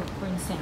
Oh, we're in sync.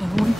Everyone.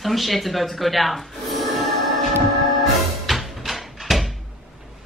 Some shit's about to go down.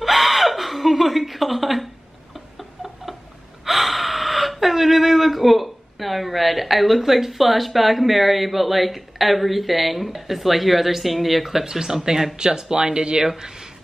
oh my god. Literally look, oh, now I'm red. I look like flashback Mary, but like everything. It's like you guys are seeing the eclipse or something. I've just blinded you.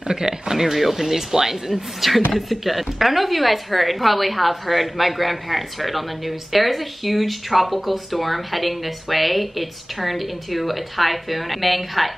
Okay, let me reopen these blinds and start this again. I don't know if you guys heard, probably have heard, my grandparents heard on the news. There is a huge tropical storm heading this way. It's turned into a typhoon. Mangkhut.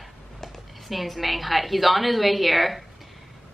His name's Mangkhut. He's on his way here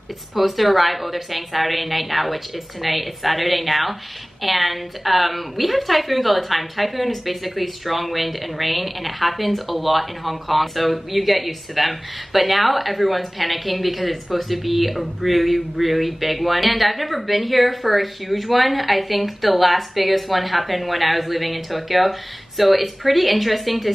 it's supposed to arrive oh they're saying saturday night now which is tonight it's saturday now and um, we have typhoons all the time. Typhoon is basically strong wind and rain and it happens a lot in hong kong so you get used to them. But now everyone's panicking because it's supposed to be a really really big one. And i've never been here for a huge one. I think the last biggest one happened when i was living in tokyo. So it's pretty interesting to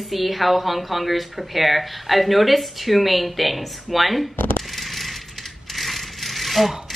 see how hong kongers prepare. I've noticed two main things. One. Oh,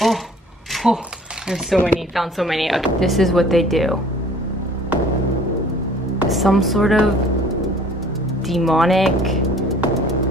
oh, oh. There's so many, found so many. Okay. This is what they do. Some sort of demonic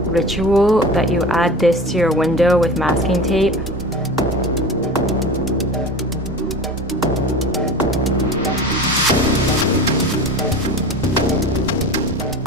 ritual that you add this to your window with masking tape.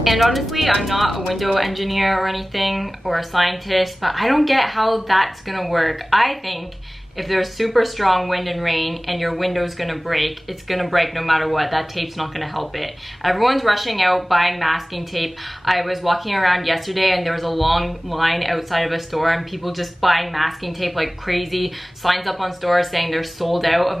And honestly, I'm not a window engineer or anything or a scientist, but I don't get how that's gonna work. I think if there's super strong wind and rain and your window's gonna break, it's gonna break no matter what. That tape's not gonna help it. Everyone's rushing out buying masking tape. I was walking around yesterday and there was a long line outside of a store and people just buying masking tape like crazy. Signs up on stores saying they're sold out of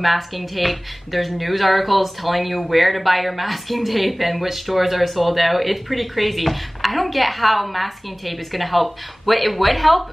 masking tape. There's news articles telling you where to buy your masking tape and which stores are sold out. It's pretty crazy. I don't get how masking tape is gonna help. What it would help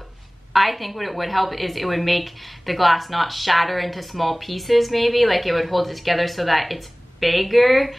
I think what it would help is it would make the glass not shatter into small pieces maybe, like it would hold it together so that it's bigger.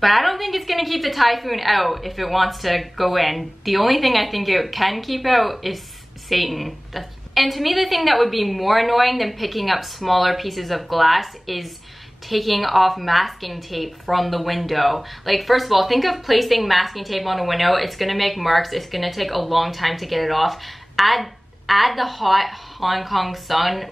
But I don't think it's gonna keep the Typhoon out if it wants to go in. The only thing I think it can keep out is Satan. That's and to me, the thing that would be more annoying than picking up smaller pieces of glass is taking off masking tape from the window. Like first of all, think of placing masking tape on a window. It's gonna make marks. It's gonna take a long time to get it off. Add add the hot Hong Kong sun,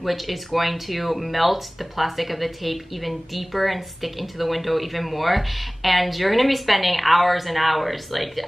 which is going to melt the plastic of the tape even deeper and stick into the window even more. And you're gonna be spending hours and hours. Like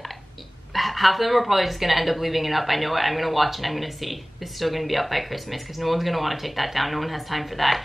half of them are probably just gonna end up leaving it up. I know it. I'm gonna watch and I'm gonna see. It's still gonna be up by Christmas because no one's gonna wanna take that down. No one has time for that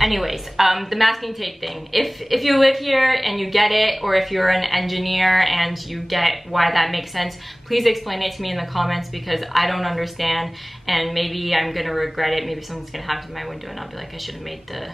anyways um, the masking tape thing if if you live here and you get it or if you're an engineer and you get why that makes sense please explain it to me in the comments because I don't understand and maybe I'm gonna regret it maybe someone's gonna have to my window and I'll be like I should have made the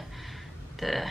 the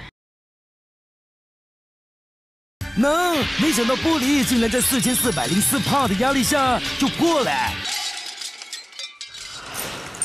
能，没想到玻璃竟然在四千四百零四帕的压力下就破了。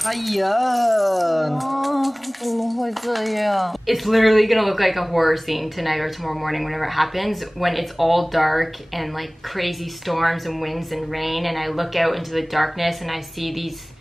哎呀！哦，怎么会这样？It's literally gonna look like a horror scene tonight or tomorrow morning whenever it happens when it's all dark and like crazy storms and winds and rain and I look out into the darkness and I see these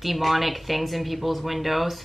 demonic things in people's windows.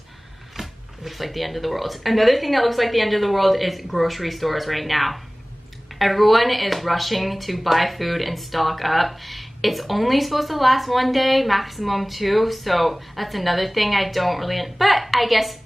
It looks like the end of the world. Another thing that looks like the end of the world is grocery stores right now. Everyone is rushing to buy food and stock up it's only supposed to last one day, maximum two, so that's another thing I don't really, but I guess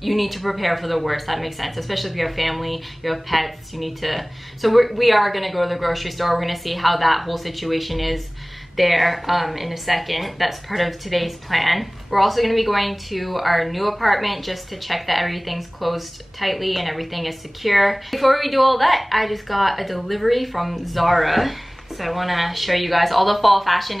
you need to prepare for the worst, that makes sense, especially if you have family, you have pets, you need to, so we're, we are gonna go to the grocery store, we're gonna see how that whole situation is there um, in a second. That's part of today's plan. We're also gonna be going to our new apartment just to check that everything's closed tightly and everything is secure. Before we do all that, I just got a delivery from Zara. So I wanna show you guys, all the fall fashion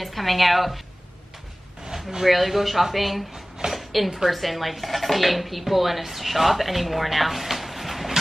is coming out. I rarely go shopping in person, like seeing people in a shop anymore now.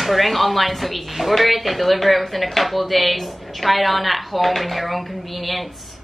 Ordering online is so easy. You order it, they deliver it within a couple days. Try it on at home in your own convenience.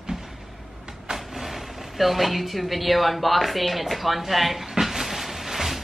Film a YouTube video unboxing its content.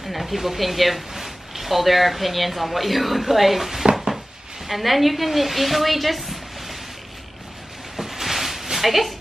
And then people can give all their opinions on what you look like. And then you can easily just, I guess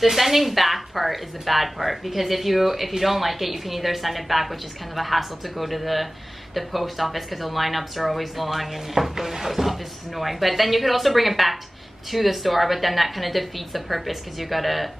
the sending back part is the bad part because if you if you don't like it, you can either send it back, which is kind of a hassle to go to the the post office because the lineups are always long and going to the post office is annoying. But then you could also bring it back to the store, but then that kind of defeats the purpose because you gotta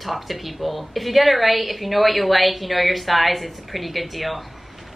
talk to people. If you get it right, if you know what you like, you know your size, it's a pretty good deal.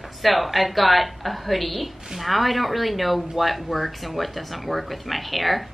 So I've got a hoodie. Now I don't really know what works and what doesn't work with my hair.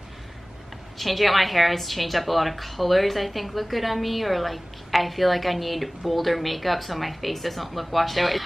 Changing up my hair has changed up a lot of colors I think look good on me or like I feel like I need bolder makeup so my face doesn't look washed out.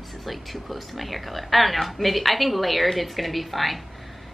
This is like too close to my hair color. I don't know. Maybe I think layered it's gonna be fine.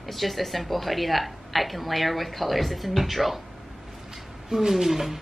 It's just a simple hoodie that I can layer with colors. It's a neutral. Ooh.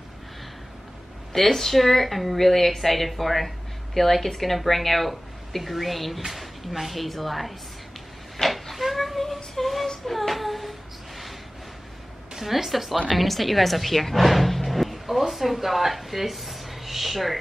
This shirt I'm really excited for. I feel like it's gonna bring out the green in my hazel eyes. Some of this stuff's long. I'm gonna set you guys up here. I also got this shirt.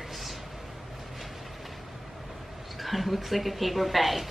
It kind of looks like a paper bag.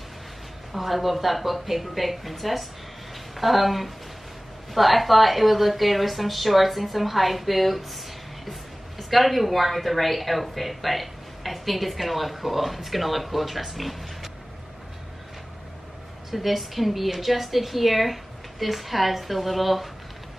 Oh, I love that book, Paper Bag Princess. Um, but I thought it would look good with some shorts and some high boots. It's, it's gotta be worn with the right outfit, but I think it's gonna look cool. It's gonna look cool, trust me. So this can be adjusted here. This has the little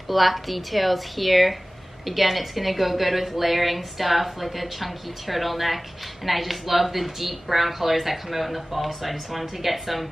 black details here. Again, it's gonna go good with layering stuff, like a chunky turtleneck. And I just love the deep brown colors that come out in the fall, so I just wanted to get some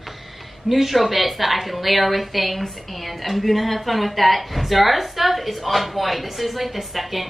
neutral bits that I can layer with things and I'm gonna have fun with that. Zara stuff is on point. This is like the second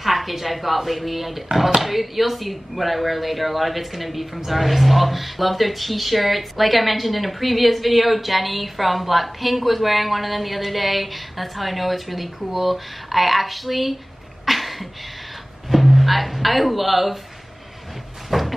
package I've got lately. I'll show you, you'll see what I wear later. A lot of it's gonna be from Zara this fall. Love their t-shirts. Like I mentioned in a previous video, Jennie from Blackpink was wearing one of them the other day. That's how I know it's really cool. I actually, I, I love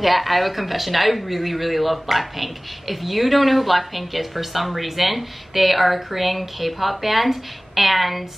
yeah, I have a confession. I really, really love Blackpink. If you don't know who Blackpink is for some reason, they are a Korean K-pop band and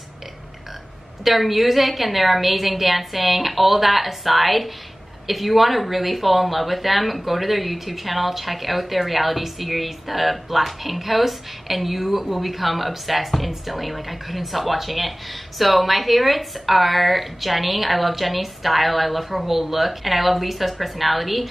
their music and their amazing dancing, all that aside, if you want to really fall in love with them, go to their YouTube channel, check out their reality series, The Blackpink House, and you will become obsessed instantly. Like, I couldn't stop watching it. So my favorites are Jennie. I love Jennie's style. I love her whole look, and I love Lisa's personality.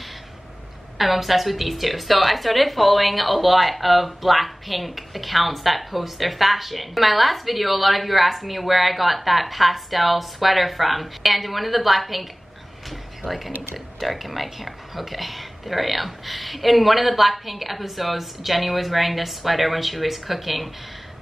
I'm obsessed with these two. So I started following a lot of Blackpink accounts that post their fashion. In my last video, a lot of you were asking me where I got that pastel sweater from. And in one of the Blackpink I feel like I need to darken my camera. Okay, there I am. In one of the Blackpink episodes, Jennie was wearing this sweater when she was cooking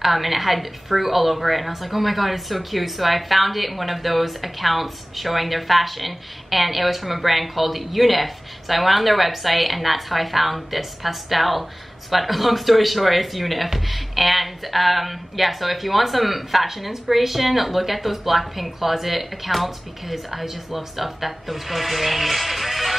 um, and it had fruit all over it and I was like, oh my god, it's so cute. So I found it in one of those accounts showing their fashion and it was from a brand called Unif. So I went on their website and that's how I found this pastel sweater. Long story short, it's Unif. And um, yeah, so if you want some fashion inspiration, look at those Blackpink closet accounts because I just love stuff that those girls wear.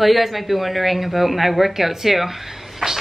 Well, you guys might be wondering about my workout too.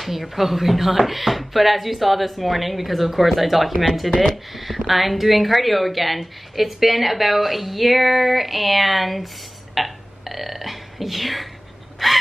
You're probably not. But as you saw this morning, because of course I documented it, I'm doing cardio again. It's been about a year and uh, uh, a year.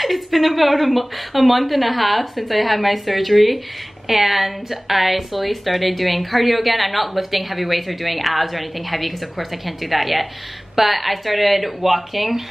it's been about a, mo a month and a half since I had my surgery and I slowly started doing cardio again. I'm not lifting heavy weights or doing abs or anything heavy because of course I can't do that yet. But I started walking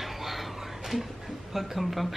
come from?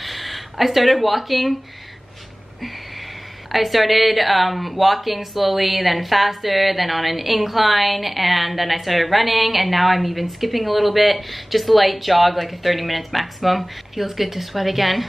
I started walking I started um, walking slowly, then faster, then on an incline, and then I started running, and now I'm even skipping a little bit. Just light jog, like a 30 minutes maximum. Feels good to sweat again.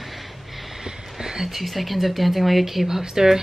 The two seconds of dancing like a K-pop star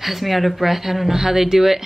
has me out of breath. I don't know how they do it.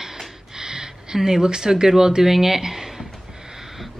And they look so good while doing it.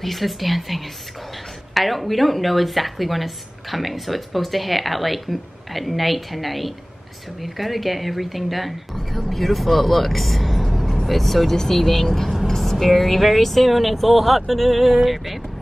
Lisa's dancing is cool. I don't, we don't know exactly when it's coming. So it's supposed to hit at like at night tonight. So we've got to get everything done. Look how beautiful it looks. But it's so deceiving. It's very, very soon it's all happening. Here, babe.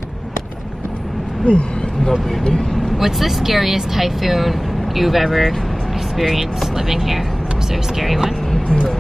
Not really. What's the scariest typhoon you've ever experienced living here? Is there a scary one? Mm, no.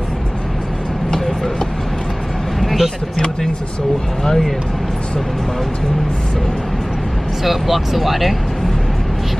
Never. I'm Because the this off. buildings are so high and so many mountains, so So it blocks the water.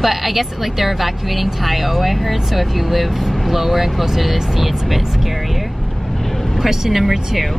But I guess like they're evacuating Tai O, I heard. So if you live lower and closer to the sea, it's a bit scarier. yeah. Question number two.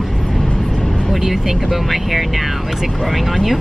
What do you think about my hair now? Is it growing on you?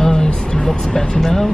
Uh, it looks better now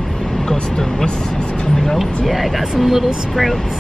because the roots is coming out. Yeah, I got some little sprouts,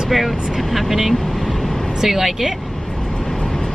sprouts happening. So you like it?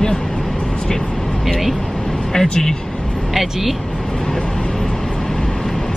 Yeah, it's good. Really? Edgy. Edgy?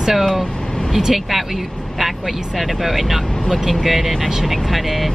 So you take back what you back what you said about it not looking good and I shouldn't cut it.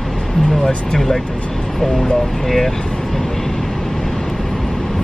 No, I still like the old long hair.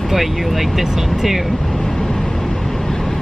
But you like this one too.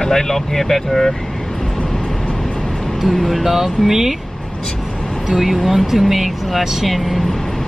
I like long hair better. Do you love me? Do you want to make Russian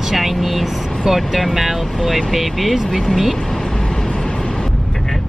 Chinese quarter Malfoy babies with me? The end.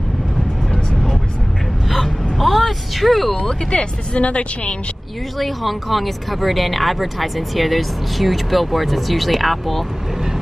There's always an end. Oh, it's true. Look at this. This is another change. Usually Hong Kong is covered in advertisements here. There's huge billboards. It's usually Apple.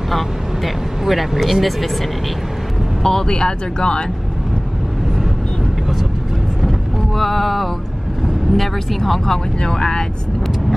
Oh, there. Whatever. In this vicinity. All the ads are gone. Whoa. Never seen Hong Kong with no ads.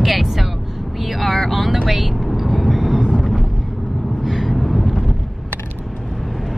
Okay, so we are on the way.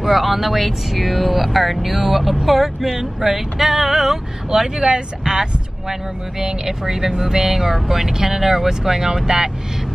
We're on the way to our new apartment right now. A lot of you guys asked when we're moving, if we're even moving or going to Canada or what's going on with that.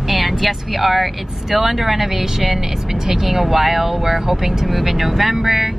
And yes, we are. It's still under renovation. It's been taking a while. We're hoping to move in November.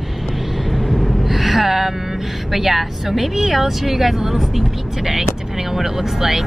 Um, but yeah, so maybe I'll show you guys a little sneak peek today, depending on what it looks like.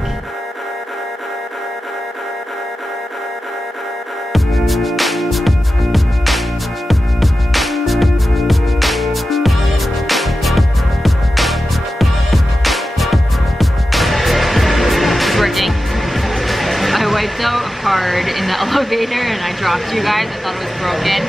I wiped out hard in the elevator and I dropped you guys. I thought it was broken.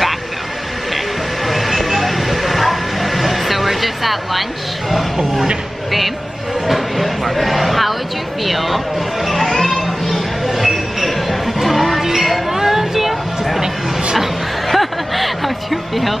Back though. Okay. So we're just at lunch. Oh yeah. Babe, how would you feel? I told you I loved you. Just kidding. how would you feel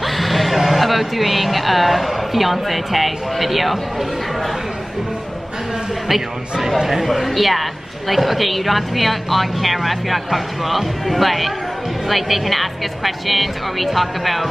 about doing a fiance tag video? Like, yeah, like okay, you don't have to be on, on camera if you're not comfortable, but like they can ask us questions or we talk about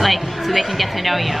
like so they can get to know you.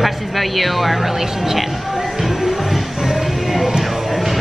Questions about you or relationship.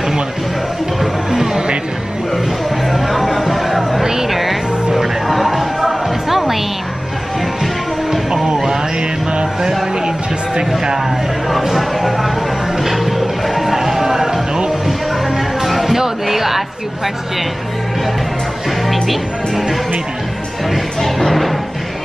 Don't want hmm. They will ask you questions. Maybe. Maybe.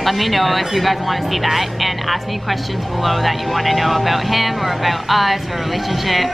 Let me know if you guys want to see that and ask me questions below that you want to know about him or about us or relationship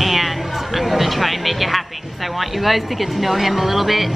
and I'm going to try and make it happen because I want you guys to get to know him a little bit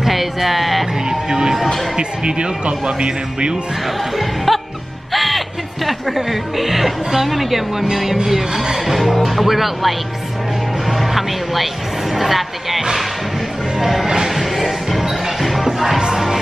because uh, Okay, if you, this video got 1 million views, I'll it's never, not going to get 1 million views. What about likes? How many likes does that have to get?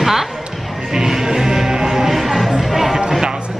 Huh? do 50,000.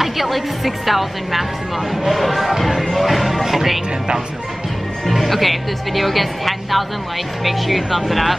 I get like 6,000 maximum. I Okay, think. 10,000. Okay, if this video gets 10,000 likes, make sure you thumbs it up.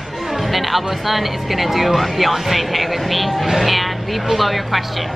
Then Albo-san is gonna do a fiance tag with me and leave below your questions.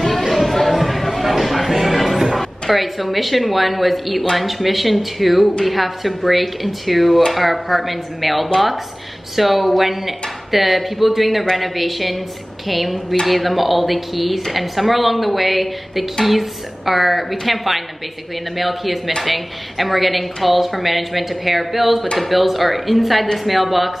Alright, so mission one was eat lunch. Mission two, we have to break into our apartment's mailbox. So when the people doing the renovations came, we gave them all the keys and somewhere along the way, the keys are, we can't find them basically and the mail key is missing and we're getting calls from management to pay our bills, but the bills are inside this mailbox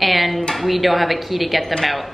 and we don't have a key to get them out.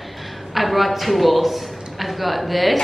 I brought tools. I've got this,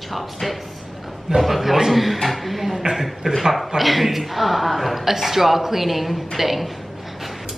chopsticks. No, that awesome. yeah. uh, a straw cleaning thing.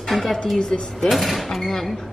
I think I have to use this stick and then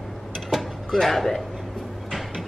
grab it.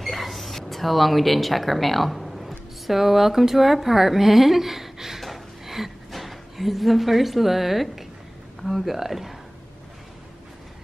Yes. That's how long we didn't check our mail. So welcome to our apartment. Here's the first look. Oh god.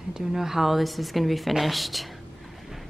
I don't know how this is gonna be finished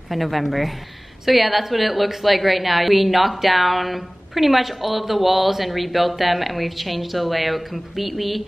by November. So yeah, that's what it looks like right now. We knocked down pretty much all of the walls and rebuilt them and we've changed the layout completely.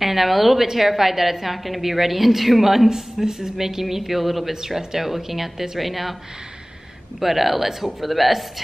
And I'm a little bit terrified that it's not gonna be ready in two months. This is making me feel a little bit stressed out looking at this right now. But uh, let's hope for the best.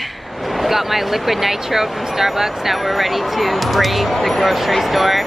Got my liquid nitro from Starbucks. Now we're ready to brave the grocery store.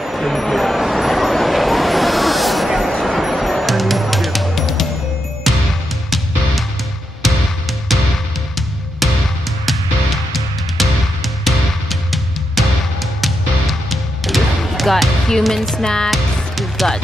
Got human snacks. We've got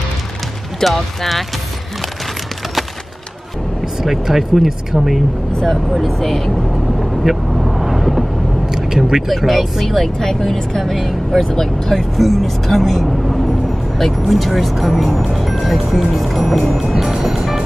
dog snacks. It's like typhoon is coming. Is that what it's saying? Yep. I can read the Like clouds. nicely, like typhoon is coming, or is it like typhoon is coming? Like winter is coming, typhoon is coming.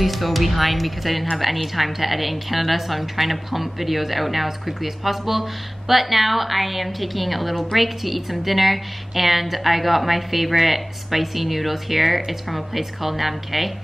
Actually so behind because I didn't have any time to edit in Canada, so I'm trying to pump videos out now as quickly as possible. But now I am taking a little break to eat some dinner, and I got my favorite spicy noodles here. It's from a place called Nam Kee.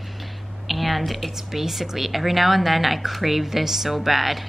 And it's basically, every now and then I crave this so bad.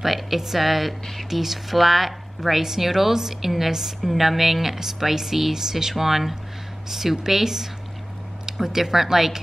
But it's a, these flat rice noodles in this numbing, spicy Sichuan soup base with different like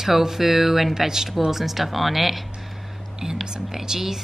tofu and vegetables and stuff on it and some veggies.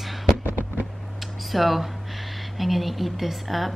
So i'm gonna eat this up.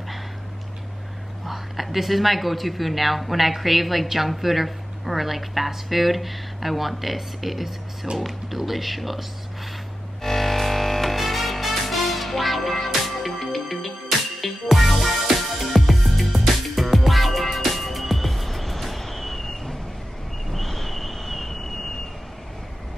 Oh, this is my go-to food now. When i crave like junk food or or like fast food i want this. It is so delicious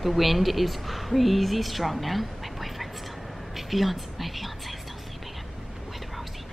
The wind is crazy strong now. My boyfriend's still, my fiance, my fiance is still sleeping I'm with Rosie.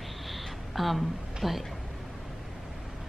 Um, but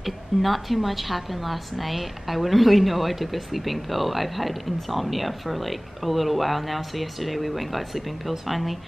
it not too much happened last night. I wouldn't really know I took a sleeping pill. I've had insomnia for like a little while now. So yesterday we went and got sleeping pills finally.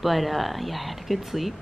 But uh, yeah, I had a good sleep.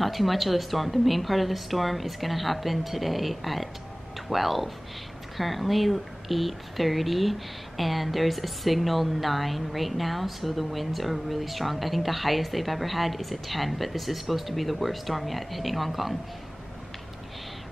Not too much of the storm. The main part of the storm is gonna happen today at 12. It's currently 8.30 and there's a signal 9 right now so the winds are really strong. I think the highest they've ever had is a 10 but this is supposed to be the worst storm yet hitting hong kong.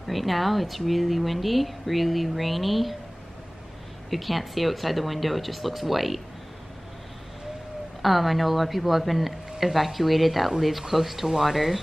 Right now it's really windy really rainy. You can't see outside the window it just looks white. Um, i know a lot of people have been evacuated that live close to water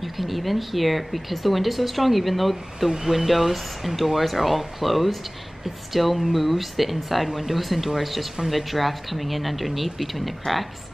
you can even hear because the wind is so strong even though the windows and doors are all closed it still moves the inside windows and doors just from the draft coming in underneath between the cracks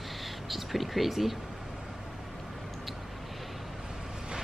which is pretty crazy.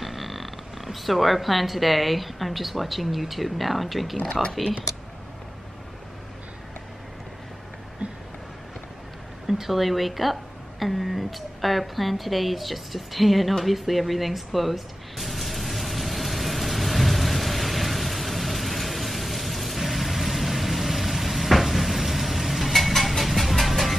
Mm, so our plan today i'm just watching youtube now and drinking coffee. Until they wake up and our plan today is just to stay in. Obviously everything's closed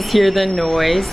guys hear the noise.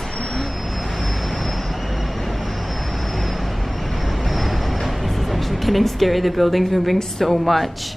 This is actually getting scary. The building's moving so much.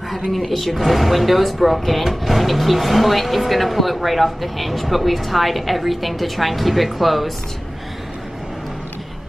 We're having an issue because this window is broken and it keeps pulling it's gonna pull it right off the hinge but we've tied everything to try and keep it closed.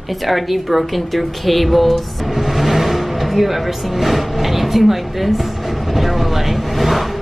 It's already broken through cables. Have you ever seen anything like this in your life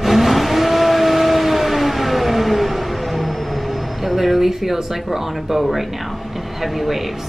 it feels like we're on a boat right now in heavy waves.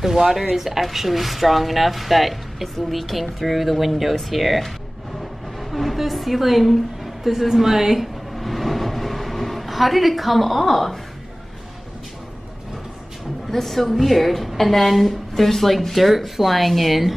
The water is actually strong enough that it's leaking through the windows here. Look at the ceiling. This is my... How did it come off? That's so weird. And then there's like dirt flying in.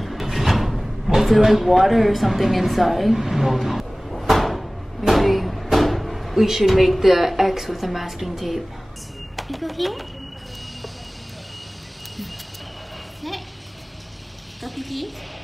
Is there like water or something inside? Maybe we should make the X with a masking tape. You go here. Sit. Go pee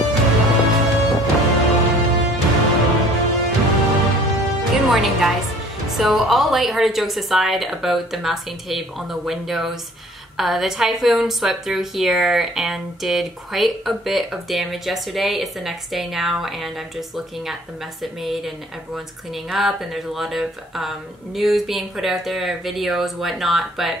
lighthearted jokes aside about the masking tape on the windows, uh, the typhoon swept through here and did quite a bit of damage yesterday. It's the next day now, and I'm just looking at the mess it made, and everyone's cleaning up, and there's a lot of um, news being put out there, videos, whatnot, but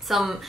some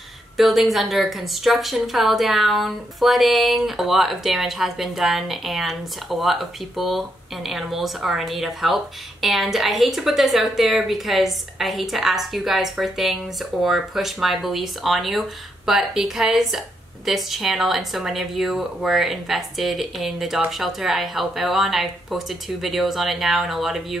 buildings under construction fell down, flooding, a lot of damage has been done, and a lot of people and animals are in need of help. And I hate to put this out there because I hate to ask you guys for things or push my beliefs on you, but because this channel and so many of you were invested in the dog shelter I help out on. I've posted two videos on it now, and a lot of you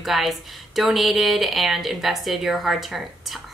guys donated and invested your hard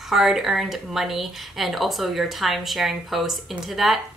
tur- t- hard earned money and also your time sharing posts into that.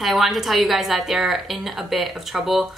I wanted to tell you guys that they're in a bit of trouble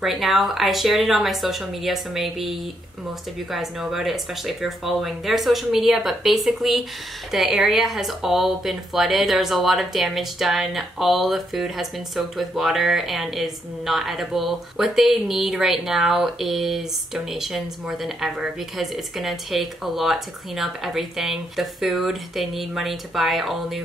right now. I shared it on my social media, so maybe most of you guys know about it, especially if you're following their social media. But basically, the area has all been flooded. There's a lot of damage done. All the food has been soaked with water and is not edible. What they need right now is donations more than ever because it's gonna take a lot to clean up everything. The food, they need money to buy all new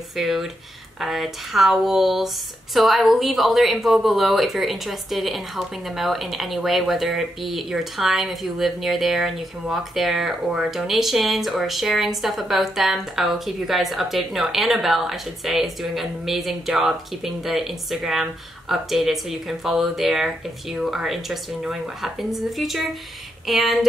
food uh, towels. So I will leave all their info below if you're interested in helping them out in any way, whether it be your time if you live near there and you can walk there, or donations, or sharing stuff about them. I will keep you guys updated. No, Annabelle, I should say, is doing an amazing job keeping the Instagram updated so you can follow there if you are interested in knowing what happens in the future. And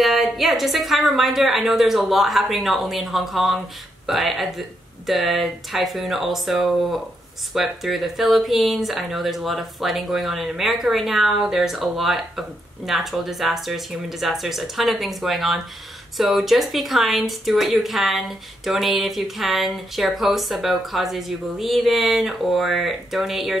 uh, yeah, just a kind reminder I know there's a lot happening not only in Hong Kong, but at the the typhoon also swept through the Philippines. I know there's a lot of flooding going on in America right now. There's a lot of natural disasters, human disasters, a ton of things going on. So just be kind, do what you can, donate if you can, share posts about causes you believe in, or donate your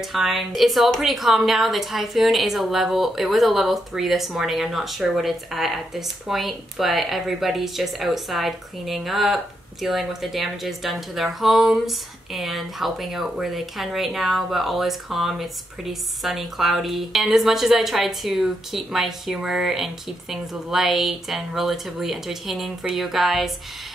time. It's all pretty calm now. The typhoon is a level, it was a level three this morning. I'm not sure what it's at at this point, but everybody's just outside cleaning up, dealing with the damages done to their homes and helping out where they can right now but all is calm. It's pretty sunny cloudy. And as much as i try to keep my humor and keep things light and relatively entertaining for you guys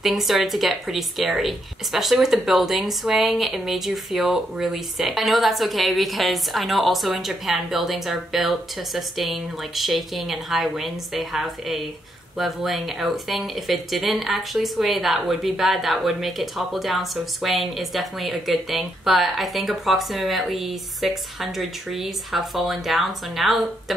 things started to get pretty scary. Especially with the building swaying it made you feel really sick. I know that's okay because i know also in japan buildings are built to sustain like shaking and high winds. They have a leveling out thing. If it didn't actually sway, that would be bad. That would make it topple down. So swaying is definitely a good thing. But I think approximately 600 trees have fallen down. So now the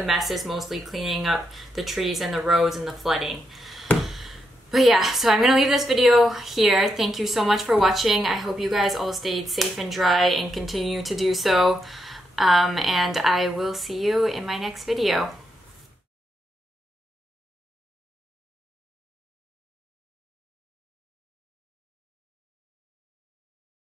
mess is mostly cleaning up the trees and the roads and the flooding. But yeah, so I'm gonna leave this video here. Thank you so much for watching. I hope you guys all stayed safe and dry and continue to do so. Um, and I will see you in my next video.